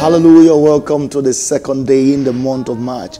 Hallelujah. Welcome to the second day in the month of March.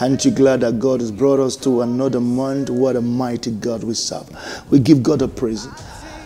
Aren't you glad that God has brought us to another month? What a mighty God we serve. We give God a praise.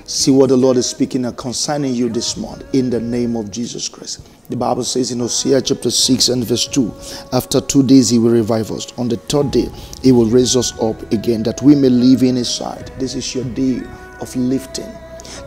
See what the Lord is speaking and concerning you this month in the name of Jesus Christ. The Bible says in Hosea chapter 6 and verse 2 After two days he will revive us. On the third day he will raise us up again that we may live in his sight. This is your day of lifting.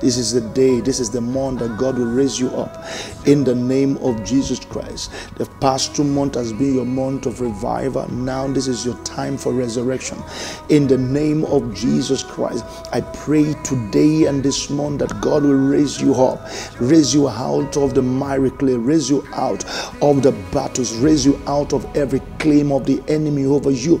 This is the day, this is the month that God will raise you up in the name of Jesus Christ. The past two months has been your month of revival. Now, this is your time for resurrection. In the name of Jesus Christ, I pray today and this month that God will raise you up, raise you out of the miry clay, raise you out of the battles, raise you out of every claim of the enemy over you.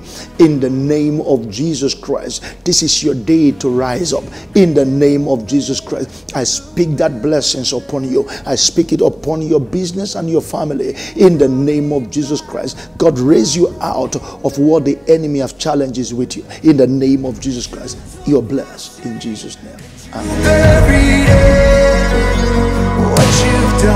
In the name of Jesus Christ, this is your day to rise up. In the name of Jesus Christ. I speak that blessings upon you. I speak it upon your business and your family in the name of Jesus Christ. God raise you out of what the enemy have challenges with you in the name of Jesus Christ. You're blessed in Jesus' name. Amen.